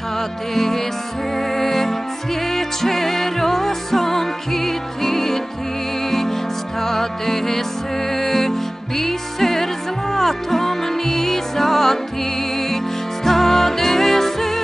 Tade se cvijeće rosom kititi, stade se biser zlatom nizati, stade se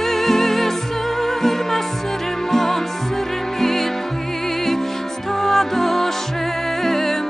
srma srmom srmiti, stadoše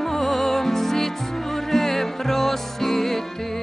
momci cure prositi.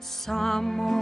Samo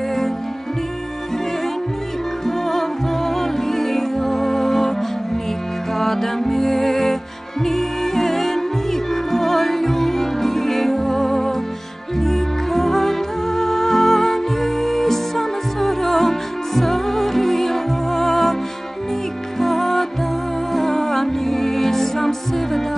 nam seveda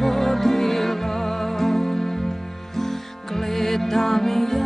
hodila. Gledam ja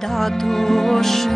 Та души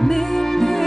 мене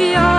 Yeah.